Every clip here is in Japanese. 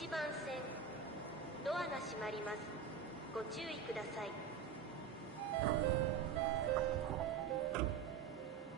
1番線。ドアが閉まります。ご注意ください。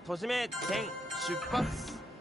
閉じめ点出発。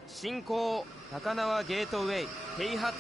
進行。高輪ゲートウェイ。停発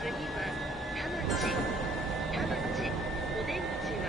次は田町田町お出口は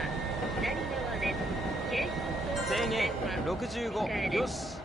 左側です京浜制限東北線は15よし。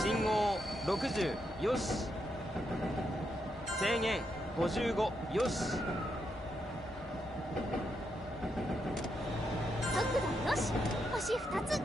信号60よし。制限55よし。速度よし。星2つ。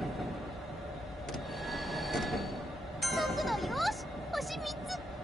速度よし。星3つ。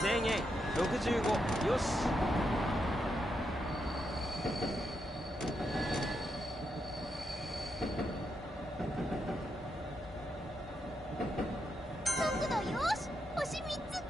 制限65よし速度よし星3つ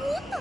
おっと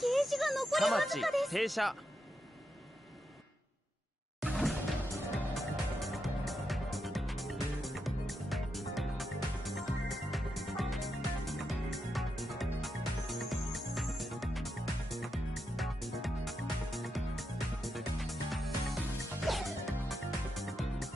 ゲージが残田町停車。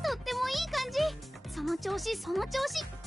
とってもいい感じ。その調子その調子。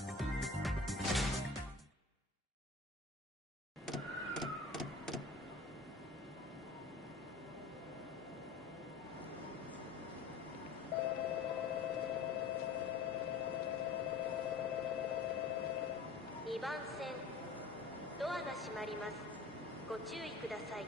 ご注意ください。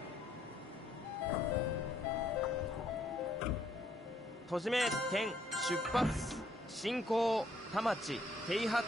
閉じ目点出発進行田町停発。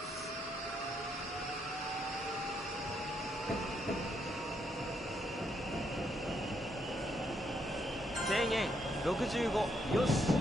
制限65よし。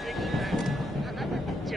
次は浜松町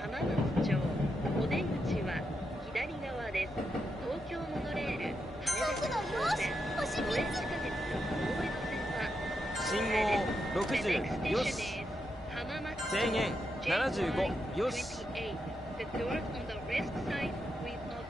浜松町お出口は左側です。東京モノレール羽田速度よし星3鉄大江戸線は信号60よし制限75よし The doors on the west side will open.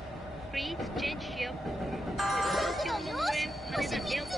Please change here for the Tokyo Monorail Haneda Airport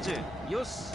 70よし。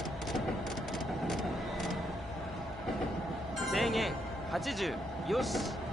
制限80よし。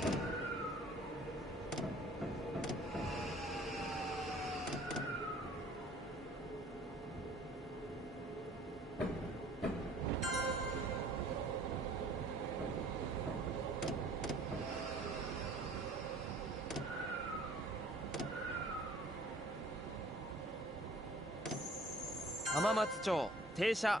浜松町停車。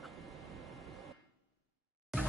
と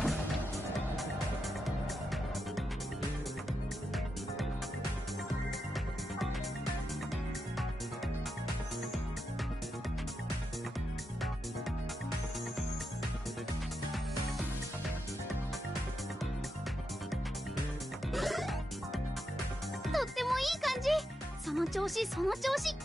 ってもいい感じ。その調子その調子。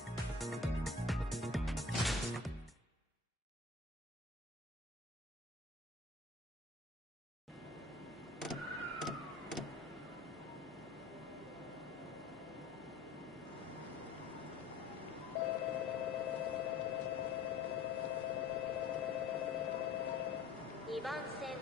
2番線。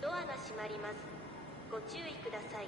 ドアが閉まります。ご注意ください。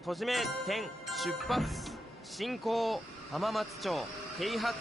閉じ目点出発進行浜松町啓発。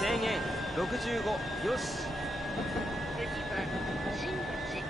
制限65よし次は新橋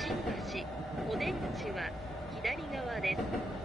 新橋お出口は左側です。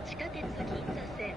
地下鉄銀座線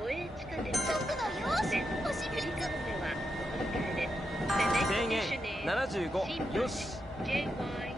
都営地下鉄速度よし星ゆりかもめはお迎えです。制限75よし。JY29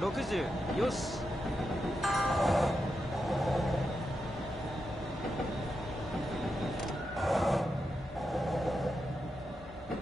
60よし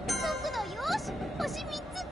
速度よし星3つ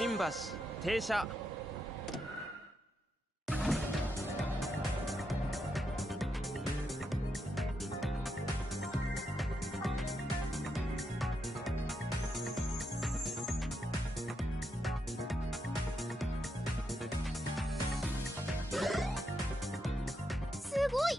新橋停車。すごい。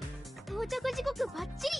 到着時刻バッチリ。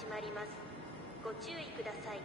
閉まります。ご注意ください。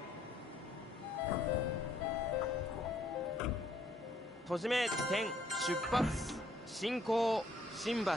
閉じめ点出発進行新橋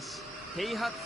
停発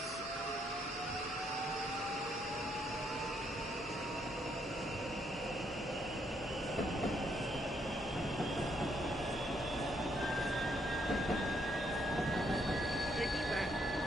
次は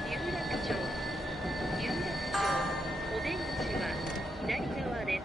有楽町有楽町お出口は左側で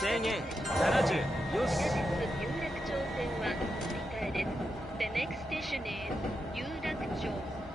す制限70よし有楽町線は乗り換えです The next station is 有楽町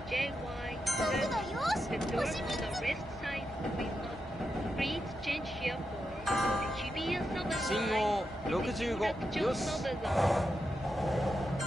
JY 速度よし The on 3 the つ west side will open Please change here for the 日比谷 Southern 信号 and the 65有楽町よし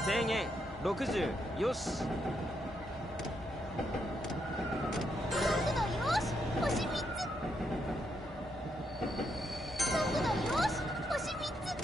制限60よし速度よし星3つ速度よし星3つ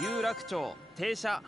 有楽町停車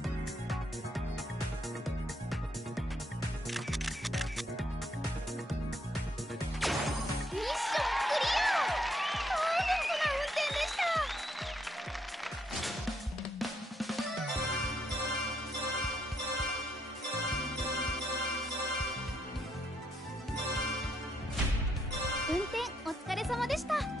でした。